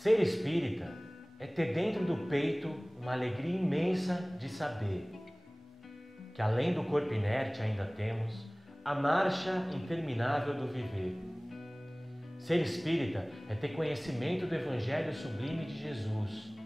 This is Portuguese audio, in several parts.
Ser espírita é ter dentro do peito uma alegria imensa de saber que além do corpo inerte ainda temos a marcha interminável do viver. Ser espírita é ter conhecimento do Evangelho sublime de Jesus,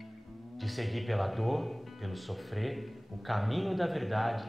de seguir pela dor, pelo sofrer, o caminho da verdade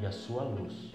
e a sua luz.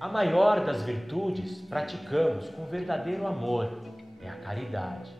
A maior das virtudes praticamos com verdadeiro amor é a caridade,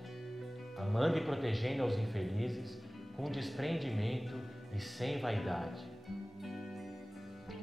amando e protegendo aos infelizes com desprendimento e sem vaidade.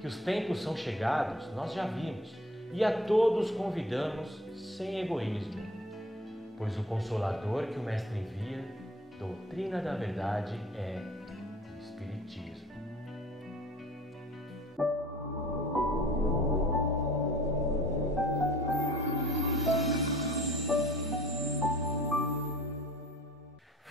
Que os tempos são chegados, nós já vimos, e a todos convidamos sem egoísmo, pois o consolador que o Mestre envia, doutrina da verdade, é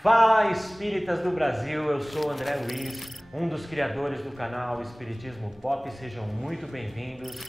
Fala espíritas do Brasil, eu sou André Luiz, um dos criadores do canal Espiritismo Pop, sejam muito bem-vindos.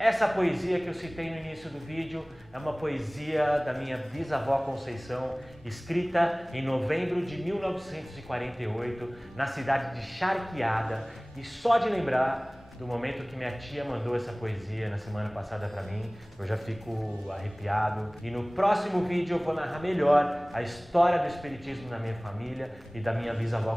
Essa poesia que eu citei no início do vídeo é uma poesia da minha bisavó Conceição, escrita em novembro de 1948 na cidade de Charqueada. E só de lembrar do momento que minha tia mandou essa poesia na semana passada para mim, eu já fico arrepiado. E no próximo vídeo eu vou narrar melhor a história do espiritismo na minha família e da minha bisavó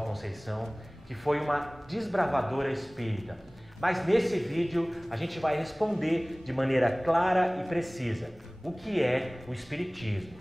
Conceição, que foi uma desbravadora espírita. Mas nesse vídeo a gente vai responder de maneira clara e precisa o que é o espiritismo.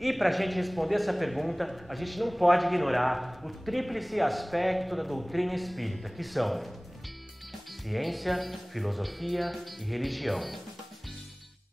E para a gente responder essa pergunta, a gente não pode ignorar o tríplice aspecto da doutrina espírita, que são ciência, filosofia e religião.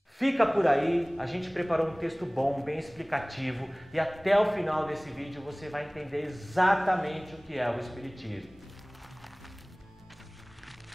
Fica por aí, a gente preparou um texto bom, bem explicativo e até o final desse vídeo você vai entender exatamente o que é o Espiritismo.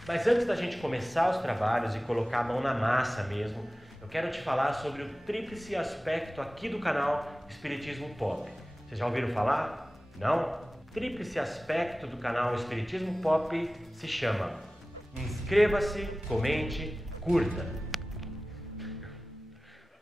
Mas antes da gente começar os trabalhos e colocar a mão na massa mesmo, eu quero te falar sobre o tríplice aspecto aqui do canal Espiritismo Pop. Vocês já ouviram falar? Não? Tríplice aspecto do canal Espiritismo Pop se chama Inscreva-se, comente, curta.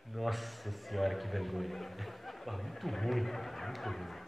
Nossa senhora, que vergonha. Muito ruim, muito ruim.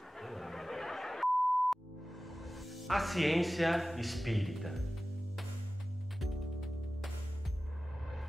A ciência espírita.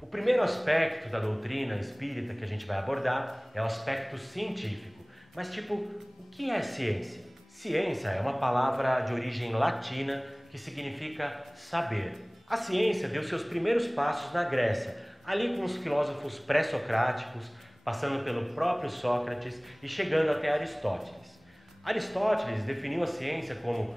O primeiro aspecto da doutrina espírita que a gente vai abordar é o aspecto científico. Mas, tipo, o que é ciência? Ciência é uma palavra de origem latina que significa saber. A ciência deu seus primeiros passos na Grécia, ali com os filósofos pré-socráticos, passando pelo próprio Sócrates e chegando até Aristóteles. Aristóteles definiu a ciência como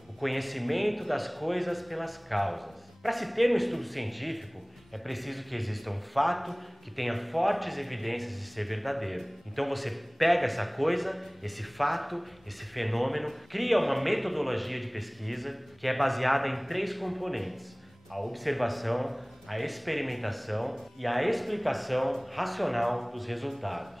o conhecimento das coisas pelas causas. Para se ter um estudo científico, é preciso que exista um fato que tenha fortes evidências de ser verdadeiro. Então você pega essa coisa, esse fato, esse fenômeno, cria uma metodologia de pesquisa que é baseada em três componentes: a observação, a experimentação e a explicação racional dos resultados.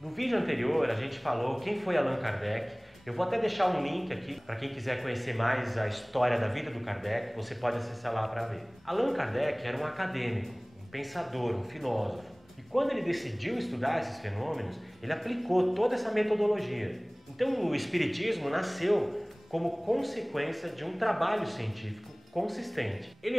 No vídeo anterior a gente falou quem foi Allan Kardec. Eu vou até deixar um link aqui para quem quiser conhecer mais a história da vida do Kardec, você pode acessar lá para ver. Allan Kardec era um acadêmico, um pensador, um filósofo. E quando ele decidiu estudar esses fenômenos, ele aplicou toda essa metodologia. Então o espiritismo nasceu como consequência de um trabalho científico consistente. Ele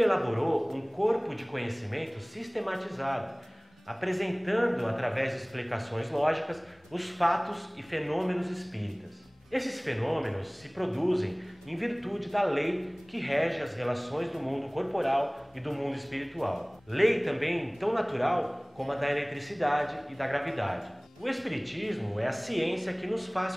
elaborou um corpo de conhecimento sistematizado, apresentando, através de explicações lógicas, os fatos e fenômenos espíritas. Esses fenômenos se produzem em virtude da lei que rege as relações do mundo corporal e do mundo espiritual. Lei também tão natural como a da eletricidade e da gravidade. O Espiritismo é a ciência que nos faz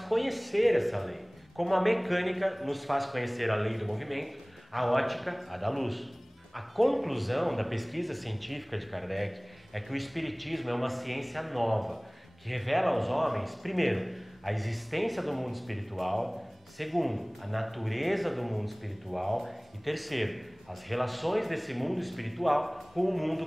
conhecer essa lei como a mecânica nos faz conhecer a lei do movimento, a ótica, a da luz. A conclusão da pesquisa científica de Kardec é que o Espiritismo é uma ciência nova, que revela aos homens, primeiro, a existência do mundo espiritual, segundo, a natureza do mundo espiritual e terceiro, as relações desse mundo espiritual com o mundo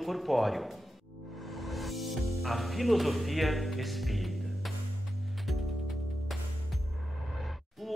corpóreo. A filosofia espírita.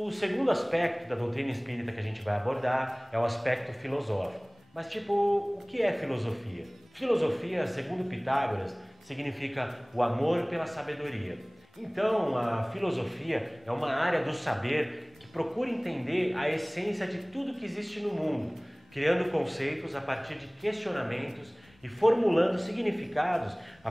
O segundo aspecto da doutrina espírita que a gente vai abordar é o aspecto filosófico. Mas, tipo, o que é filosofia? Filosofia, segundo Pitágoras, significa o amor pela sabedoria. Então, a filosofia é uma área do saber que procura entender a essência de tudo que existe no mundo, criando conceitos a partir de questionamentos e formulando significados a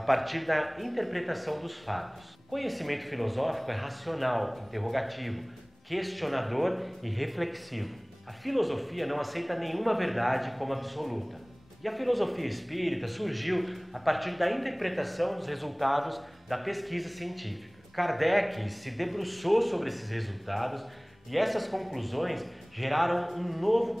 partir da interpretação dos fatos. O conhecimento filosófico é racional, interrogativo, questionador e reflexivo. A filosofia não aceita nenhuma verdade como absoluta. E a filosofia espírita surgiu a partir da interpretação dos resultados da pesquisa científica. Kardec se debruçou sobre esses resultados e essas conclusões geraram um novo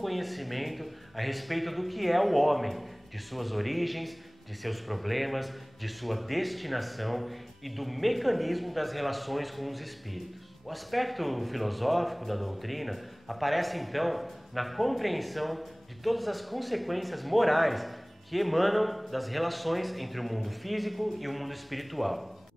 conhecimento a respeito do que é o homem, de suas origens, de seus problemas, de sua destinação e do mecanismo das relações com os espíritos. O aspecto filosófico da doutrina aparece então na compreensão de todas as consequências morais que emanam das relações entre o mundo físico e o mundo espiritual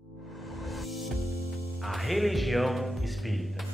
a religião espírita.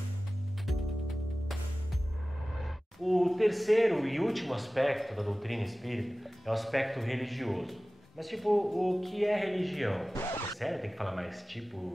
O terceiro e último aspecto da doutrina espírita é o aspecto religioso. Mas, tipo, o que é religião? É sério? Tem que falar mais tipo.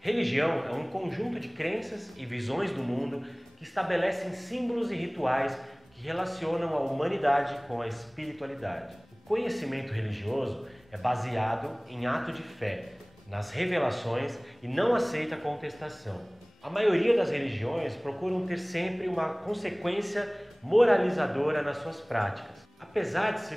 Religião é um conjunto de crenças e visões do mundo que estabelecem símbolos e rituais que relacionam a humanidade com a espiritualidade. O conhecimento religioso é baseado em ato de fé, nas revelações e não aceita contestação. A maioria das religiões procuram ter sempre uma consequência moralizadora nas suas práticas. Apesar de ser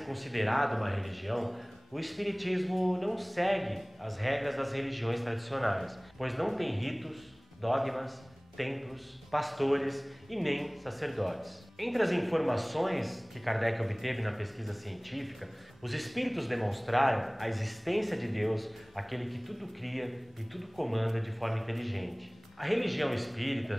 considerado uma religião, o Espiritismo não segue as regras das religiões tradicionais, pois não tem ritos, dogmas, templos, pastores e nem sacerdotes. Entre as informações que Kardec obteve na pesquisa científica, os espíritos demonstraram a existência de Deus, aquele que tudo cria e tudo comanda de forma inteligente. A religião espírita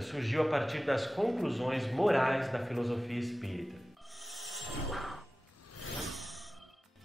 surgiu a partir das conclusões morais da filosofia espírita.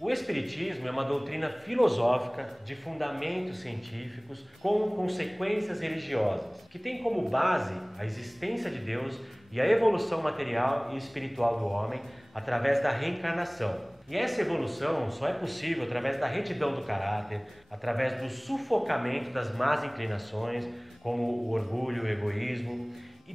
O Espiritismo é uma doutrina filosófica de fundamentos científicos com consequências religiosas, que tem como base a existência de Deus e a evolução material e espiritual do homem através da reencarnação, e essa evolução só é possível através da retidão do caráter, através do sufocamento das más inclinações, como o orgulho, o egoísmo, e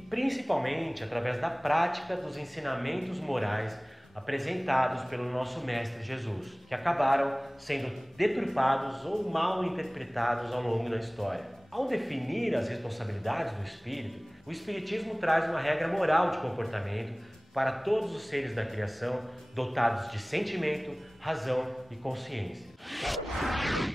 principalmente através da prática dos ensinamentos morais apresentados pelo nosso Mestre Jesus, que acabaram sendo deturpados ou mal interpretados ao longo da história. Ao definir as responsabilidades do espírito, o Espiritismo traz uma regra moral de comportamento para todos os seres da criação dotados de sentimento, razão e consciência.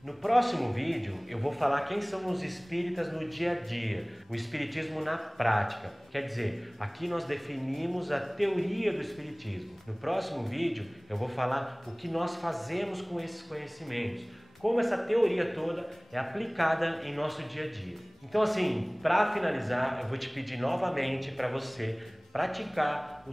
No próximo vídeo eu vou falar quem são os espíritas no dia a dia, o espiritismo na prática. Quer dizer, aqui nós definimos a teoria do espiritismo. No próximo vídeo eu vou falar o que nós fazemos com esses conhecimentos, como essa teoria toda é aplicada em nosso dia a dia. Então assim, para finalizar, eu vou te pedir novamente para você praticar o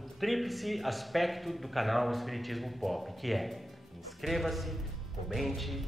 tríplice aspecto do canal Espiritismo Pop, que é inscreva-se, comente,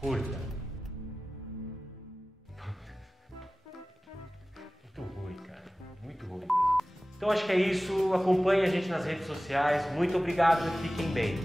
curta. Muito ruim, cara. Muito ruim. Então acho que é isso. Acompanhe a gente nas redes sociais. Muito obrigado e fiquem bem.